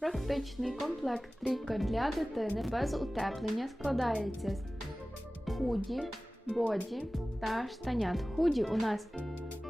Практичний комплект трійка для дитини без утеплення складається з худі, боді та штанят. Худі у нас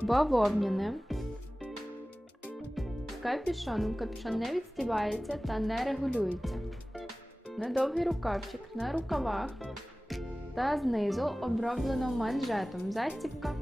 бавовняне. З капюшоном капюшон не відстібається та не регулюється. Недовгий рукавчик на рукавах та знизу оброблено манжетом. Застібка,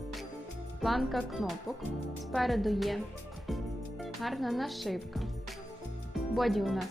планка кнопок. Спереду є гарна нашивка. Боді у нас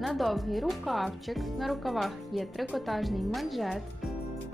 на довгий рукавчик. На рукавах є трикотажний манжет.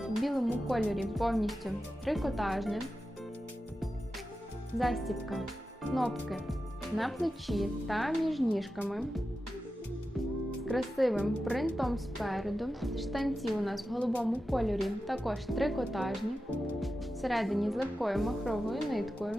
В білому кольорі повністю трикотажне. Застібка, кнопки на плечі та між ніжками. Красивим принтом спереду. Штанці у нас в голубому кольорі також трикотажні. Всередині з легкою махровою ниткою.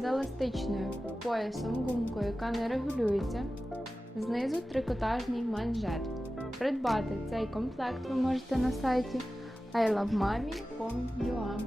З еластичною поясом гумкою, яка не регулюється. Знизу трикотажний манжет. Придбати цей комплект ви можете на сайті ilovemami.com.ua